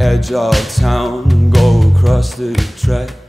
edge of town, go across the track.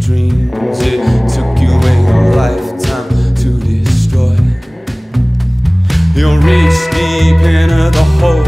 dreams. It took you a lifetime to destroy. You'll reach deep into the hole,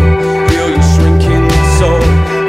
feel your shrinking soul.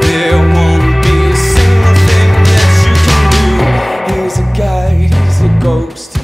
There won't be a single thing that you can do. He's a guide, he's a ghost.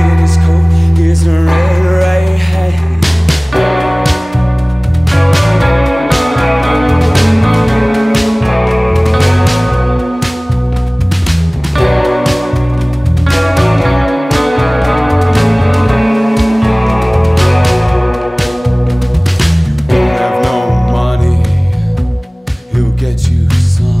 get you some.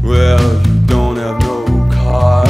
Well, you don't have no car,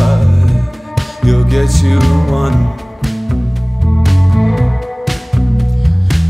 he'll get you one.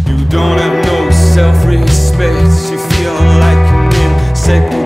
You don't have no self respect, you feel like you're in second.